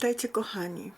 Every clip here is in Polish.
Witajcie kochani.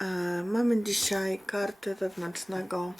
E, mamy dzisiaj karty wewnętrznego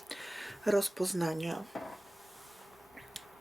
rozpoznania.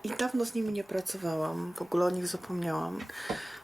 I dawno z nimi nie pracowałam, w ogóle o nich zapomniałam.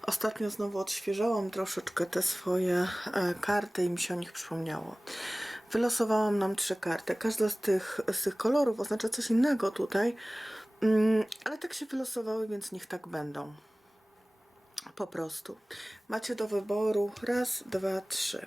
Ostatnio znowu odświeżałam troszeczkę te swoje e, karty i mi się o nich przypomniało. Wylosowałam nam trzy karty. Każda z tych, z tych kolorów oznacza coś innego tutaj, mm, ale tak się wylosowały, więc niech tak będą. Po prostu. Macie do wyboru raz, dwa, trzy.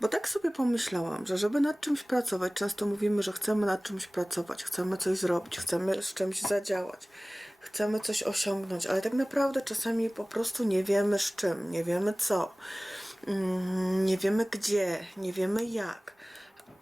Bo tak sobie pomyślałam, że żeby nad czymś pracować, często mówimy, że chcemy nad czymś pracować, chcemy coś zrobić, chcemy z czymś zadziałać, chcemy coś osiągnąć, ale tak naprawdę czasami po prostu nie wiemy z czym, nie wiemy co, mm, nie wiemy gdzie, nie wiemy jak.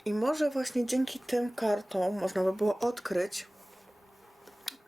I może właśnie dzięki tym kartom można by było odkryć,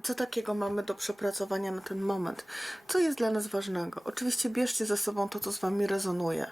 co takiego mamy do przepracowania na ten moment? Co jest dla nas ważnego? Oczywiście bierzcie ze sobą to, co z Wami rezonuje.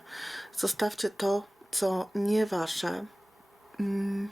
Zostawcie to, co nie Wasze. Mm,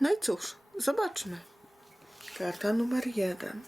No i cóż, zobaczmy. Karta numer jeden.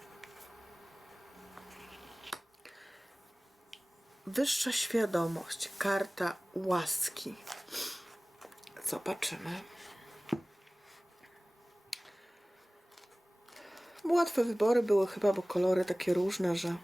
Wyższa świadomość. Karta łaski. Zobaczymy. Łatwe wybory były chyba, bo kolory takie różne, że,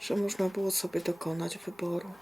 że można było sobie dokonać wyboru.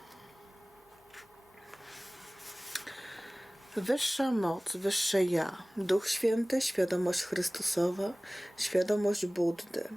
Wyższa moc, wyższe ja, Duch Święty, świadomość Chrystusowa, świadomość Buddy.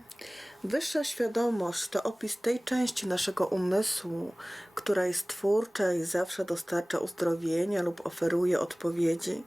Wyższa świadomość to opis tej części naszego umysłu, która jest twórcza i zawsze dostarcza uzdrowienia lub oferuje odpowiedzi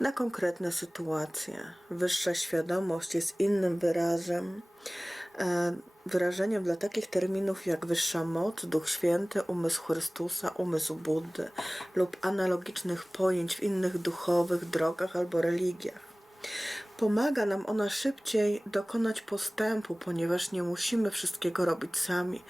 na konkretne sytuacje. Wyższa świadomość jest innym wyrazem e, wyrażeniem dla takich terminów jak wyższa moc, Duch Święty, umysł Chrystusa, umysł Buddy lub analogicznych pojęć w innych duchowych drogach albo religiach. Pomaga nam ona szybciej dokonać postępu, ponieważ nie musimy wszystkiego robić sami,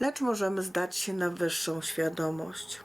lecz możemy zdać się na wyższą świadomość.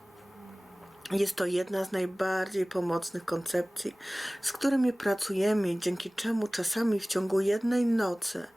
Jest to jedna z najbardziej pomocnych koncepcji, z którymi pracujemy, dzięki czemu czasami w ciągu jednej nocy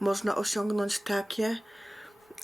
można osiągnąć takie,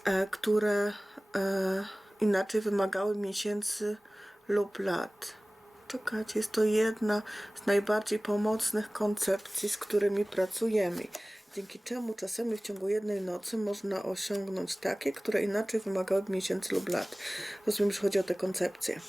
e, które e, inaczej wymagały miesięcy lub lat. Czekajcie, jest to jedna z najbardziej pomocnych koncepcji, z którymi pracujemy. Dzięki czemu czasami w ciągu jednej nocy można osiągnąć takie, które inaczej wymagałyby miesięcy lub lat. Rozumiem, że chodzi o te koncepcje.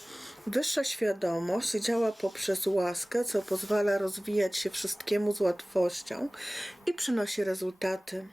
Wyższa świadomość działa poprzez łaskę, co pozwala rozwijać się wszystkiemu z łatwością i przynosi rezultaty.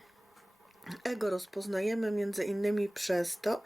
Ego rozpoznajemy między innymi przez to,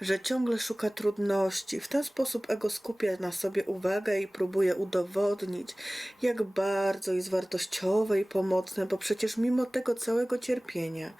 że ciągle szuka trudności. W ten sposób ego skupia na sobie uwagę i próbuje udowodnić, jak bardzo jest wartościowe i pomocne, bo przecież mimo tego całego cierpienia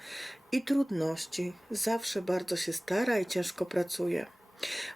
i trudności zawsze bardzo się stara i ciężko pracuje.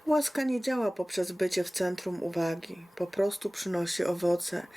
Łaska nie działa poprzez bycie w centrum uwagi, po prostu przynosi owoce.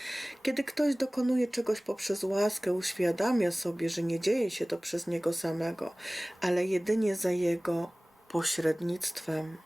Kiedy ktoś dokonuje czegoś poprzez łaskę, uświadamia sobie, że nie dzieje się to przez niego samego, ale jedynie za jego pośrednictwem.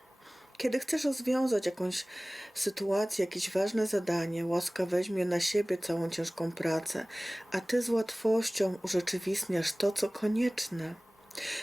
Kiedy chcesz rozwiązać jakąś sytuację, jakieś ważne zadanie, łaska weźmie na siebie całą ciężką pracę, a ty z łatwością urzeczywistniasz to, co konieczne.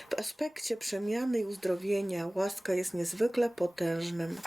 W aspekcie przemiany i uzdrowienia łaska jest niezwykle potężnym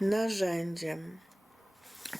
narzędziem.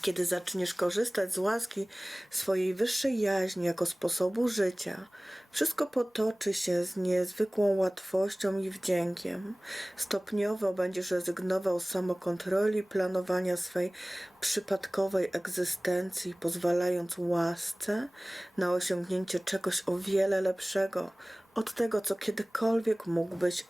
Kiedy zaczniesz korzystać z łaski swojej wyższej jaźni jako sposobu życia, wszystko potoczy się z niezwykłą łatwością i wdziękiem. Stopniowo będziesz rezygnował z samokontroli, planowania swej przypadkowej egzystencji, pozwalając łasce na osiągnięcie czegoś o wiele lepszego od tego, co kiedykolwiek mógłbyś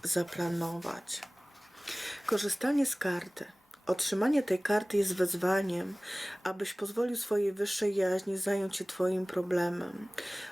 zaplanować. Korzystanie z karty. Otrzymanie tej karty jest wezwaniem, abyś pozwolił swojej wyższej jaźni zająć się Twoim problemem.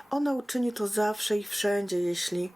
Ona uczyni to zawsze i wszędzie, jeśli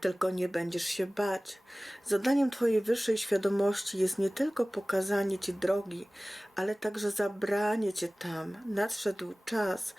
tylko nie będziesz się bać. Zadaniem Twojej wyższej świadomości jest nie tylko pokazanie Ci drogi, ale także zabranie Cię tam. Nadszedł czas,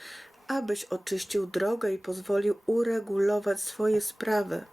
abyś oczyścił drogę i pozwolił uregulować swoje sprawy.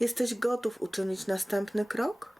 Jesteś gotów uczynić następny krok?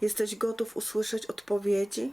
Jesteś gotów usłyszeć odpowiedzi?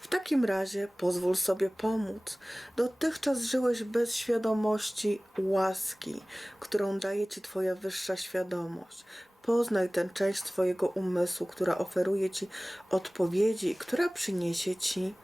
W takim razie pozwól sobie pomóc. Dotychczas żyłeś bez świadomości łaski, którą daje ci Twoja wyższa świadomość. rozpoznaj tę część swojego umysłu, która oferuje ci odpowiedzi, która przyniesie ci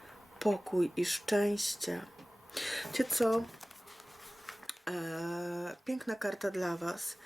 pokój i szczęście. Wiecie co? Eee, piękna karta dla Was.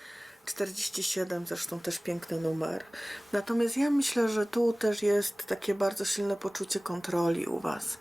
47, zresztą też piękny numer. Natomiast ja myślę, że tu też jest takie bardzo silne poczucie kontroli u Was.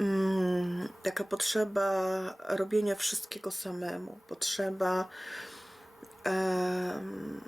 Mm, taka potrzeba robienia wszystkiego samemu, potrzeba. em,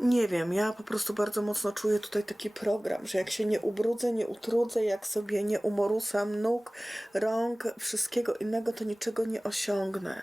nie wiem, ja po prostu bardzo mocno czuję tutaj taki program, że jak się nie ubrudzę, nie utrudzę, jak sobie nie umorusam nóg, rąk, wszystkiego innego, to niczego nie osiągnę.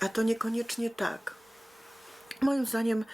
A to niekoniecznie tak. Moim zdaniem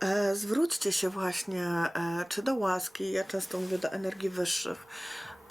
e, zwróćcie się właśnie e, czy do łaski, ja często mówię do energii wyższych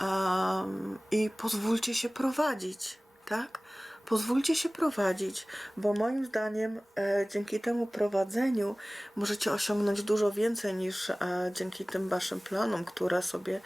em, i pozwólcie się prowadzić, tak? Pozwólcie się prowadzić, bo moim zdaniem e, dzięki temu prowadzeniu możecie osiągnąć dużo więcej niż e, dzięki tym waszym planom, które sobie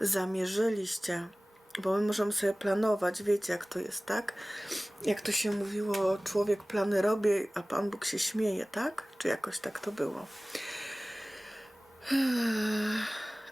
zamierzyliście. Bo my możemy sobie planować, wiecie jak to jest, tak? Jak to się mówiło, człowiek plany robi, a Pan Bóg się śmieje, tak? Czy jakoś tak to było?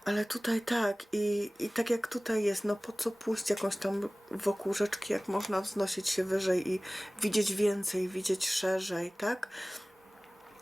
Ale tutaj tak i, i tak jak tutaj jest, no po co pójść jakąś tam wokół rzeczki, jak można wznosić się wyżej i widzieć więcej, widzieć szerzej, tak?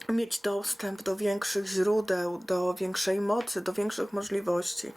Mieć dostęp do większych źródeł, do większej mocy, do większych możliwości.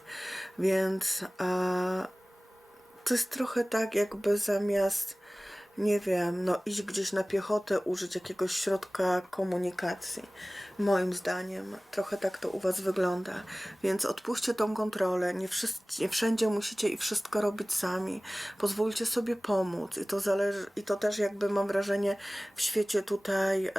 Więc e, to jest trochę tak, jakby zamiast, nie wiem, no iść gdzieś na piechotę, użyć jakiegoś środka komunikacji. Moim zdaniem trochę tak to u Was wygląda. Więc odpuśćcie tą kontrolę. Nie, wszyscy, nie wszędzie musicie i wszystko robić sami. Pozwólcie sobie pomóc. I to zależy, i to też jakby mam wrażenie w świecie tutaj e,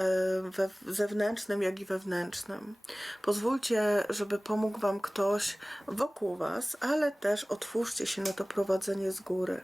we, zewnętrznym, jak i wewnętrznym. Pozwólcie, żeby pomógł Wam ktoś wokół Was, ale też otwórzcie się na to prowadzenie z góry.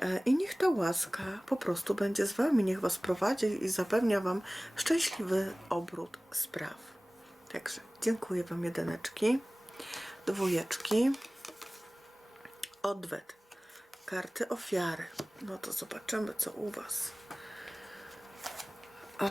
E, I niech ta łaska po prostu będzie z Wami, niech Was prowadzi i zapewnia Wam szczęśliwy obrót spraw. Także dziękuję Wam jedyneczki, dwójeczki, odwet, karty ofiary. No to zobaczymy, co u Was. A...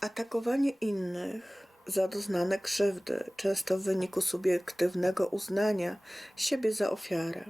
Atakowanie innych za doznane krzywdy, często w wyniku subiektywnego uznania siebie za ofiarę.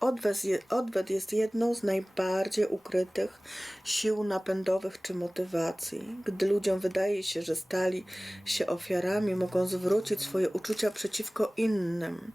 Odwet, je, odwet jest jedną z najbardziej ukrytych sił napędowych czy motywacji. Gdy ludziom wydaje się, że stali się ofiarami, mogą zwrócić swoje uczucia przeciwko innym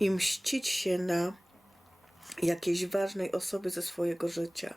i mścić się na jakiejś ważnej osoby ze swojego życia.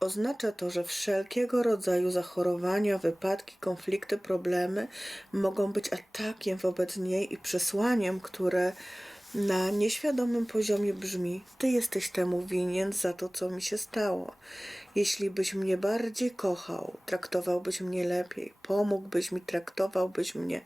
Oznacza to, że wszelkiego rodzaju zachorowania, wypadki, konflikty, problemy mogą być atakiem wobec niej i przesłaniem, które na nieświadomym poziomie brzmi: Ty jesteś temu winien za to, co mi się stało. Jeśli byś mnie bardziej kochał, traktowałbyś mnie lepiej, pomógłbyś mi, traktowałbyś mnie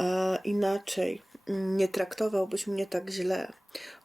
e, inaczej, nie traktowałbyś mnie tak źle,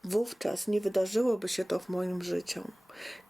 wówczas nie wydarzyłoby się to w moim życiu.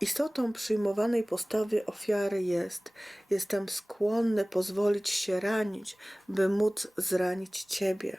Istotą przyjmowanej postawy ofiary jest: jestem skłonny pozwolić się ranić, by móc zranić Ciebie.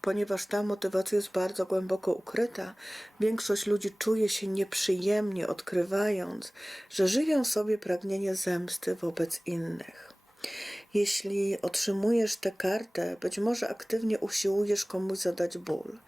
Ponieważ ta motywacja jest bardzo głęboko ukryta, większość ludzi czuje się nieprzyjemnie, odkrywając, że żywią sobie pragnienie zemsty wobec innych. Jeśli otrzymujesz tę kartę, być może aktywnie usiłujesz komuś zadać ból,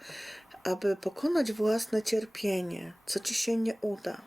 aby pokonać własne cierpienie, co ci się nie uda.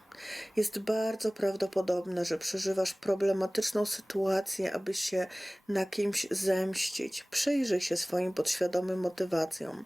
Jest bardzo prawdopodobne, że przeżywasz problematyczną sytuację, aby się na kimś zemścić. Przyjrzyj się swoim podświadomym motywacjom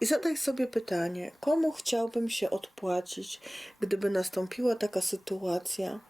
i zadaj sobie pytanie, komu chciałbym się odpłacić, gdyby nastąpiła taka sytuacja.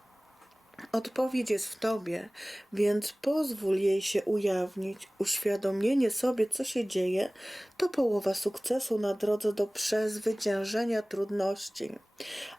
Odpowiedź jest w tobie, więc pozwól jej się ujawnić. Uświadomienie sobie, co się dzieje, to połowa sukcesu na drodze do przezwyciężenia trudności.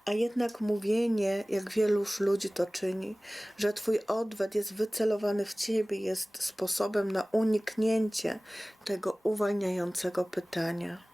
A jednak mówienie, jak wieluż ludzi to czyni, że twój odwet jest wycelowany w ciebie, jest sposobem na uniknięcie tego uwalniającego pytania.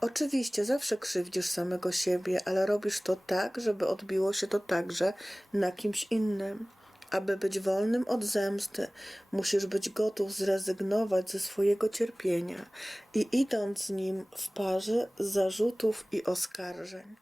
Oczywiście zawsze krzywdzisz samego siebie, ale robisz to tak, żeby odbiło się to także na kimś innym. Aby być wolnym od zemsty, musisz być gotów zrezygnować ze swojego cierpienia i idąc z nim w parze zarzutów i oskarżeń.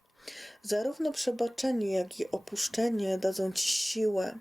Zarówno przebaczenie, jak i opuszczenie dadzą ci siłę,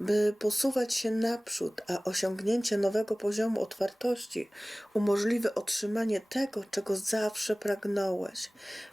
by posuwać się naprzód, a osiągnięcie nowego poziomu otwartości umożliwi otrzymanie tego, czego zawsze pragnąłeś.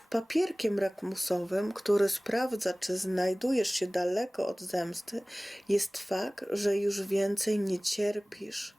Papierkiem lakmusowym, który sprawdza, czy znajdujesz się daleko od zemsty, jest fakt, że już więcej nie cierpisz.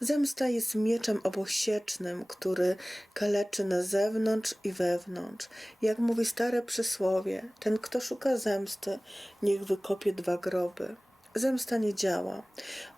Zemsta jest mieczem obosiecznym, który kaleczy na zewnątrz i wewnątrz. Jak mówi stare przysłowie, ten kto szuka zemsty, niech wykopie dwa groby. Zemsta nie działa.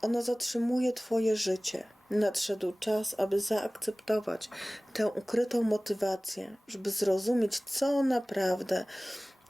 Ona zatrzymuje Twoje życie. Nadszedł czas, aby zaakceptować tę ukrytą motywację, żeby zrozumieć, co naprawdę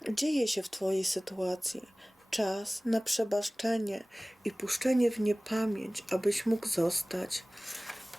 dzieje się w Twojej sytuacji. Czas na przebaszczenie i puszczenie w niepamięć, abyś mógł zostać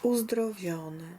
uzdrowiony.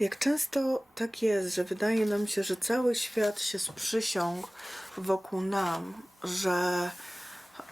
Jak często tak jest, że wydaje nam się, że cały świat się sprzysiąg wokół nam, że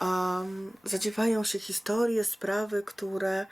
um, zadziewają się historie, sprawy, które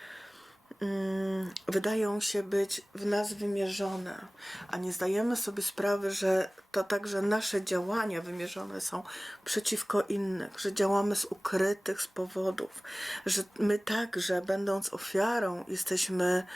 mm, wydają się być w nas wymierzone, a nie zdajemy sobie sprawy, że to także nasze działania wymierzone są przeciwko innych, że działamy z ukrytych z powodów, że my także, będąc ofiarą, jesteśmy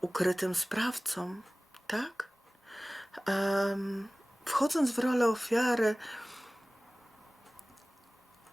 ukrytym sprawcą, tak? Wchodząc w rolę ofiary,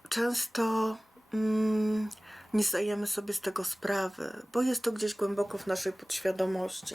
często mm, nie zdajemy sobie z tego sprawy, bo jest to gdzieś głęboko w naszej podświadomości.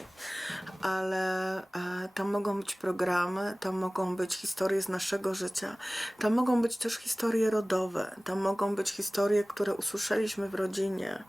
Ale e, tam mogą być programy, tam mogą być historie z naszego życia, tam mogą być też historie rodowe, tam mogą być historie, które usłyszeliśmy w rodzinie.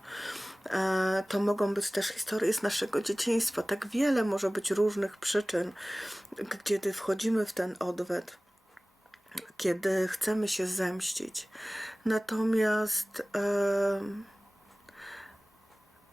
E, to mogą być też historie z naszego dzieciństwa. Tak wiele może być różnych przyczyn, kiedy wchodzimy w ten odwet kiedy chcemy się zemścić. Natomiast e,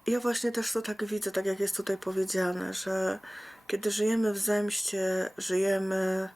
ja właśnie też to tak widzę, tak jak jest tutaj powiedziane, że kiedy żyjemy w zemście, żyjemy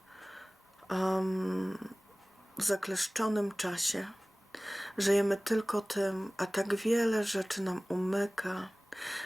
um, w zakleszczonym czasie. Żyjemy tylko tym, a tak wiele rzeczy nam umyka.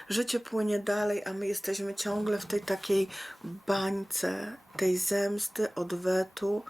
Życie płynie dalej, a my jesteśmy ciągle w tej takiej bańce, tej zemsty, odwetu,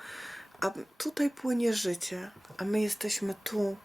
a tutaj płynie życie, a my jesteśmy tu,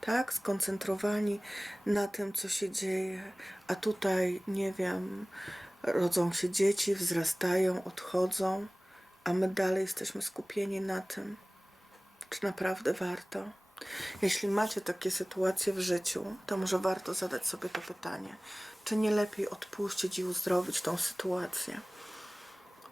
tak, skoncentrowani na tym, co się dzieje, a tutaj, nie wiem, rodzą się dzieci, wzrastają, odchodzą, a my dalej jesteśmy skupieni na tym, czy naprawdę warto. Jeśli macie takie sytuacje w życiu, to może warto zadać sobie to pytanie, czy nie lepiej odpuścić i uzdrowić tą sytuację.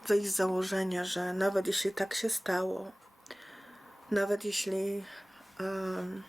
Wyjść z założenia, że nawet jeśli tak się stało, nawet jeśli um,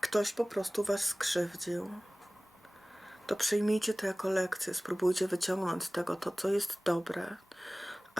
ktoś po prostu was skrzywdził, to przyjmijcie to jako lekcję, spróbujcie wyciągnąć z tego to, co jest dobre.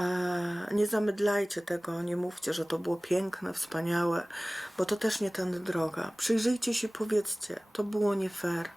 E, nie zamydlajcie tego, nie mówcie, że to było piękne, wspaniałe, bo to też nie tędy droga. Przyjrzyjcie się, powiedzcie, to było nie fair.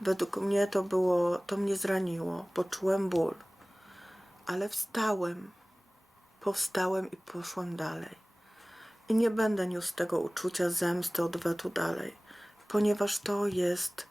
Według mnie to było, to mnie zraniło, poczułem ból, ale wstałem, powstałem i poszłem dalej. I nie będę niósł tego uczucia zemsty, odwetu dalej, ponieważ to jest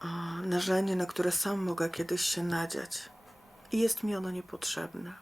o, narzędzie, na które sam mogę kiedyś się nadziać. I jest mi ono niepotrzebne.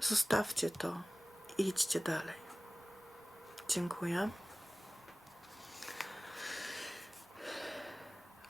Zostawcie to i idźcie dalej. Dziękuję.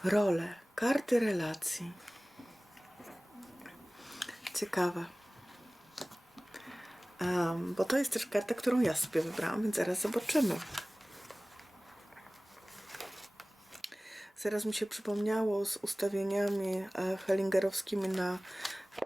Role, karty relacji. Ciekawe. Um, bo to jest też karta, którą ja sobie wybrałam, więc zaraz zobaczymy. Zaraz mi się przypomniało z ustawieniami e, hellingerowskimi na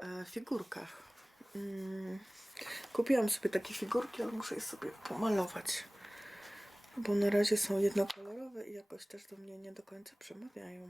e, figurkach. Mm. Kupiłam sobie takie figurki, ale muszę je sobie pomalować. Bo na razie są jednokolorowe i jakoś też do mnie nie do końca przemawiają.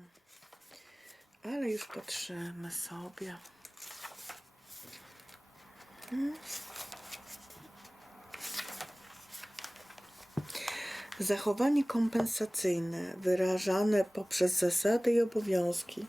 Ale już patrzymy sobie. Hmm. Zachowanie kompensacyjne, wyrażane poprzez zasady i obowiązki,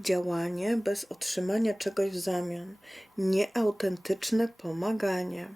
działanie bez otrzymania czegoś w zamian, nieautentyczne pomaganie.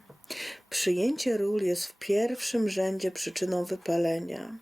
Przyjęcie ról jest w pierwszym rzędzie przyczyną wypalenia.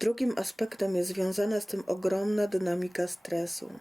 Drugim aspektem jest związana z tym ogromna dynamika stresu.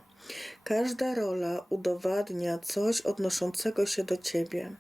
Każda rola udowadnia coś odnoszącego się do ciebie,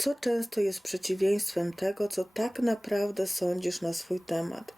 co często jest przeciwieństwem tego, co tak naprawdę sądzisz na swój temat.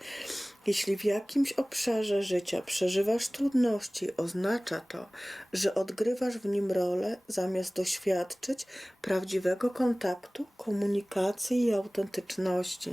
Jeśli w jakimś obszarze życia przeżywasz trudności, oznacza to, że odgrywasz w nim rolę zamiast doświadczyć prawdziwego kontaktu, komunikacji i autentyczności.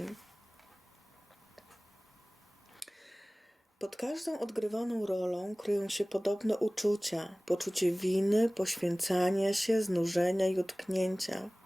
Pod każdą odgrywaną rolą kryją się podobne uczucia: poczucie winy, poświęcania się, znużenia i utknięcia.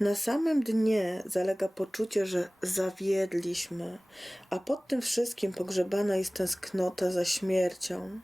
Na samym dnie zalega poczucie, że zawiedliśmy, a pod tym wszystkim pogrzebana jest tęsknota za śmiercią.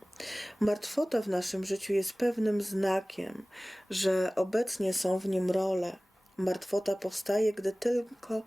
Martwota w naszym życiu jest pewnym znakiem, że obecnie są w nim role. Martwota powstaje, gdy tylko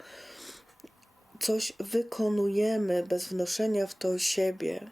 coś wykonujemy bez wnoszenia w to siebie.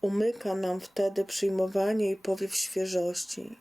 Umyka nam wtedy przyjmowanie i powiew świeżości.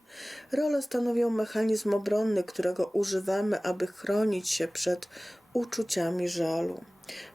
Role stanowią mechanizm obronny, którego używamy, aby chronić się przed uczuciami żalu.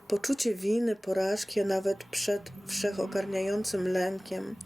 Poczucie winy, porażki, a nawet przed wszechogarniającym lękiem,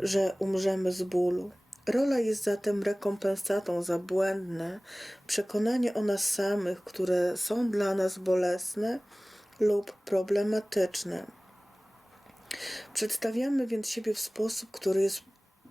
że umrzemy z bólu. Rola jest zatem rekompensatą za błędne przekonanie o nas samych, które są dla nas bolesne lub problematyczne. Przedstawiamy więc siebie w sposób, który jest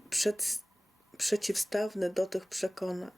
przed, przeciwstawny do tych przekonań,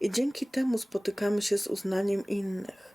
i dzięki temu spotykamy się z uznaniem innych.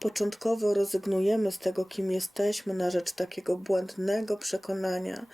Początkowo rezygnujemy z tego, kim jesteśmy, na rzecz takiego błędnego przekonania,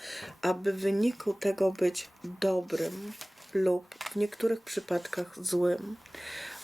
aby w wyniku tego być dobrym lub w niektórych przypadkach złym,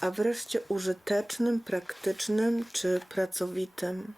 a wreszcie użytecznym, praktycznym czy pracowitym.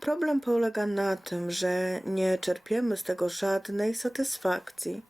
Problem polega na tym, że nie czerpiemy z tego żadnej satysfakcji.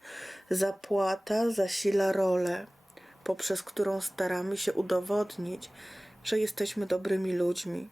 Zapłata zasila rolę, poprzez którą staramy się udowodnić, że jesteśmy dobrymi ludźmi.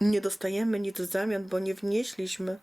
Nie dostajemy nic w zamian, bo nie wnieśliśmy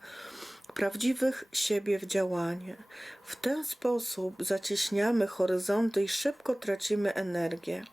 prawdziwych siebie w działanie. W ten sposób zacieśniamy horyzonty i szybko tracimy energię,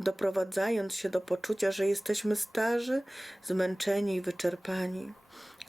doprowadzając się do poczucia, że jesteśmy starzy, zmęczeni i wyczerpani.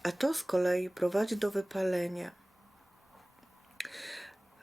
A to z kolei prowadzi do wypalenia.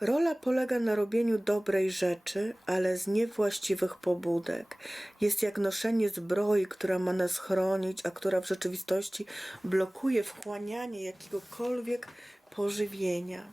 Rola polega na robieniu dobrej rzeczy, ale z niewłaściwych pobudek. Jest jak noszenie zbroi, która ma nas chronić, a która w rzeczywistości blokuje wchłanianie jakiegokolwiek pożywienia.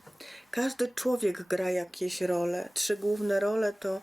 Każdy człowiek gra jakieś role. Trzy główne role to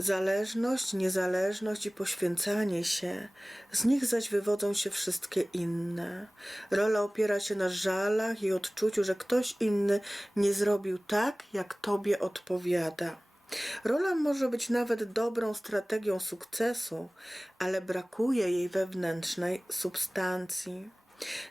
Zależność, niezależność i poświęcanie się, z nich zaś wywodzą się wszystkie inne. Rola opiera się na żalach i odczuciu, że ktoś inny nie zrobił tak, jak tobie odpowiada. Rola może być nawet dobrą strategią sukcesu, ale brakuje jej wewnętrznej substancji.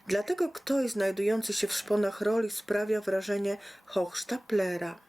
Dlatego ktoś znajdujący się w szponach roli sprawia wrażenie Hochstaplera.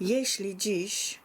Jeśli dziś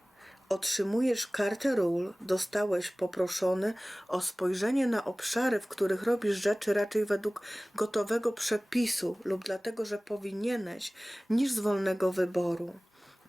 Otrzymujesz kartę ról, dostałeś poproszony o spojrzenie na obszary, w których robisz rzeczy raczej według gotowego przepisu lub dlatego, że powinieneś, niż z wolnego wyboru.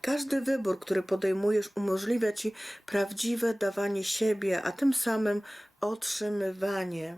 Każdy wybór, który podejmujesz, umożliwia ci prawdziwe dawanie siebie, a tym samym otrzymywanie.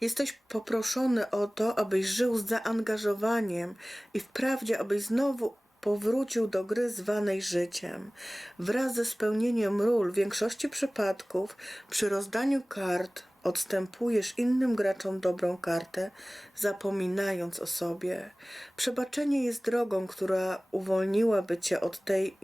Jesteś poproszony o to, abyś żył z zaangażowaniem i wprawdzie, abyś znowu powrócił do gry zwanej życiem. Wraz ze spełnieniem ról w większości przypadków przy rozdaniu kart odstępujesz innym graczom dobrą kartę, zapominając o sobie. Przebaczenie jest drogą, która uwolniłaby cię od tej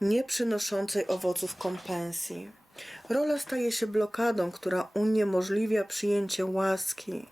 nieprzynoszącej owoców kompensji. Rola staje się blokadą, która uniemożliwia przyjęcie łaski.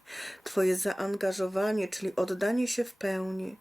Twoje zaangażowanie, czyli oddanie się w pełni,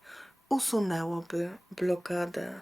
usunęłoby blokadę.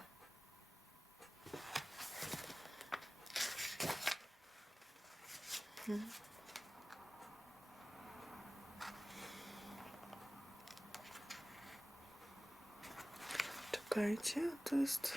Czekajcie, to jest.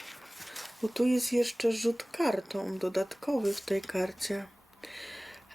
Bo tu jest jeszcze rzut kartą dodatkowy w tej karcie.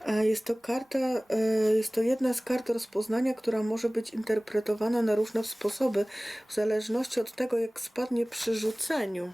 Jest to karta, e, jest to jedna z kart rozpoznania, która może być interpretowana na różne sposoby, w zależności od tego, jak spadnie przy rzuceniu.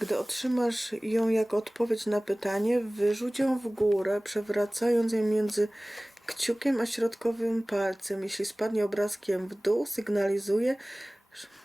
Gdy otrzymasz ją jako odpowiedź na pytanie, wyrzuć ją w górę, przewracając ją między kciukiem a środkowym palcem. Jeśli spadnie obrazkiem w dół, sygnalizuje.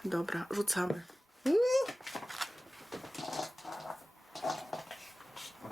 Dobra, rzucamy.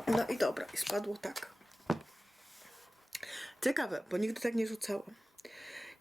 No i dobra, i spadło tak. Ciekawe, bo nigdy tak nie rzucałam.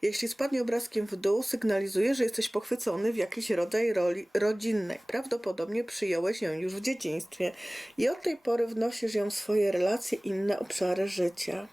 Jeśli spadnie obrazkiem w dół, sygnalizuje, że jesteś pochwycony w jakiś rodzaj roli rodzinnej. Prawdopodobnie przyjąłeś ją już w dzieciństwie i od tej pory wnosisz ją w swoje relacje i inne obszary życia.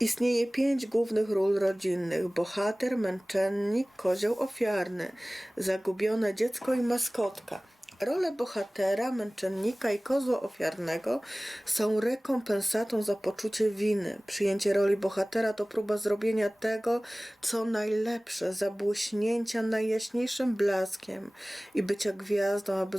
Istnieje pięć głównych ról rodzinnych: bohater, męczennik, kozioł ofiarny, zagubione dziecko i maskotka. Role bohatera, męczennika i kozła ofiarnego są rekompensatą za poczucie winy. Przyjęcie roli bohatera to próba zrobienia tego, co najlepsze, zabłyśnięcia najjaśniejszym blaskiem i bycia gwiazdą, aby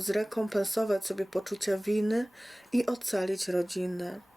zrekompensować sobie poczucia winy i ocalić rodzinę.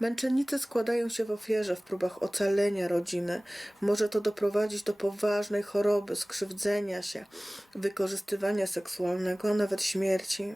Męczennicy składają się w ofierze w próbach ocalenia rodziny. Może to doprowadzić do poważnej choroby, skrzywdzenia się, wykorzystywania seksualnego, a nawet śmierci.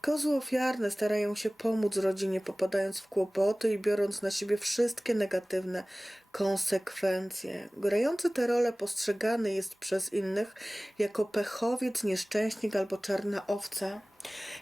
Kozły ofiarne starają się pomóc rodzinie, popadając w kłopoty i biorąc na siebie wszystkie negatywne konsekwencje. Grający tę rolę postrzegany jest przez innych jako pechowiec, nieszczęśnik albo czarna owca.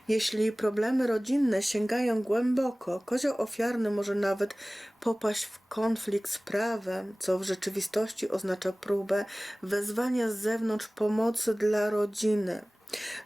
Jeśli problemy rodzinne sięgają głęboko, kozioł ofiarny może nawet popaść w konflikt z prawem, co w rzeczywistości oznacza próbę wezwania z zewnątrz pomocy dla rodziny.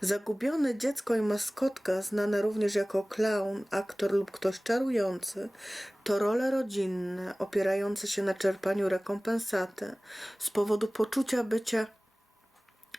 Zagubione dziecko i maskotka, znane również jako klaun, aktor lub ktoś czarujący, to role rodzinne opierające się na czerpaniu rekompensaty z powodu poczucia bycia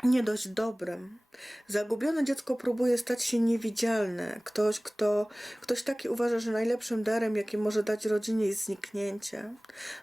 nie dość dobrem. Zagubione dziecko próbuje stać się niewidzialne. Ktoś, kto, ktoś taki uważa, że najlepszym darem, jaki może dać rodzinie, jest zniknięcie.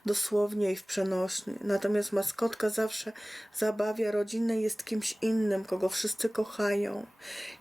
Dosłownie i w przenośni. Natomiast maskotka zawsze zabawia rodzinę jest kimś innym, kogo wszyscy kochają.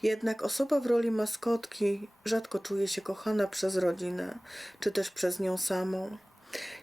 Jednak osoba w roli maskotki rzadko czuje się kochana przez rodzinę, czy też przez nią samą.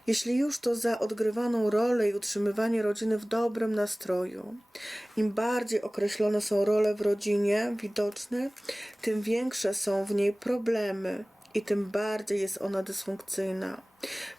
Jeśli już, to za odgrywaną rolę i utrzymywanie rodziny w dobrym nastroju. Im bardziej określone są role w rodzinie widoczne, tym większe są w niej problemy i tym bardziej jest ona dysfunkcyjna.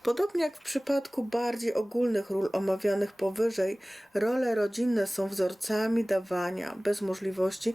Podobnie jak w przypadku bardziej ogólnych ról omawianych powyżej, role rodzinne są wzorcami dawania bez możliwości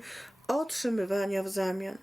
otrzymywania w zamian.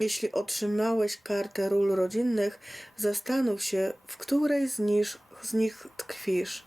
Jeśli otrzymałeś kartę ról rodzinnych, zastanów się, w której z nich, z nich tkwisz.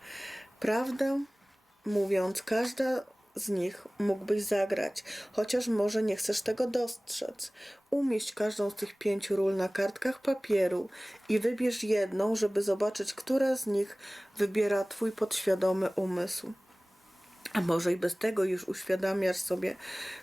Prawdę mówiąc, każda z nich mógłbyś zagrać, chociaż może nie chcesz tego dostrzec. Umieść każdą z tych pięciu ról na kartkach papieru i wybierz jedną, żeby zobaczyć, która z nich wybiera twój podświadomy umysł. A może i bez tego już uświadamiasz sobie,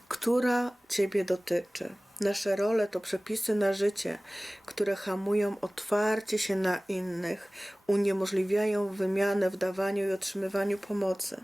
która ciebie dotyczy. Nasze role to przepisy na życie, które hamują otwarcie się na innych, uniemożliwiają wymianę w dawaniu i otrzymywaniu pomocy.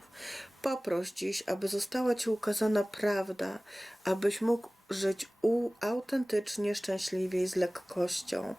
Poproś dziś, aby została Ci ukazana prawda, abyś mógł żyć u, autentycznie, szczęśliwie i z lekkością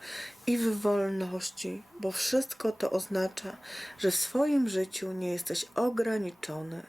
i w wolności, bo wszystko to oznacza, że w swoim życiu nie jesteś ograniczony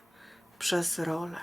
przez rolę.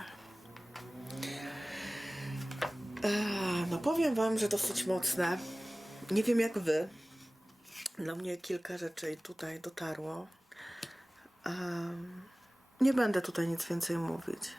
Eee, No powiem wam, że dosyć mocne. Nie wiem jak wy. Do mnie kilka rzeczy tutaj dotarło. Nie będę tutaj nic więcej mówić.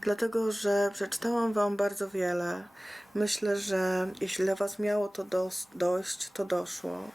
Dlatego, że przeczytałam wam bardzo wiele. Myślę, że jeśli dla was miało to dos- dojść, to doszło.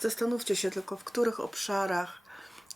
Zastanówcie się tylko, w których obszarach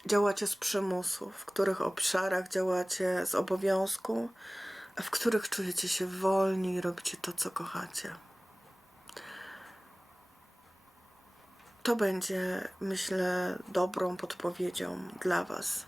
działacie z przymusu, w których obszarach działacie z obowiązku, a w których czujecie się wolni i robicie to, co kochacie. To będzie, myślę, dobrą podpowiedzią dla Was.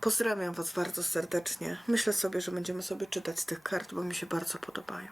Pozdrawiam Was bardzo serdecznie. Myślę sobie, że będziemy sobie czytać tych kart, bo mi się bardzo podobają.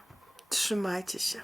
Trzymajcie się.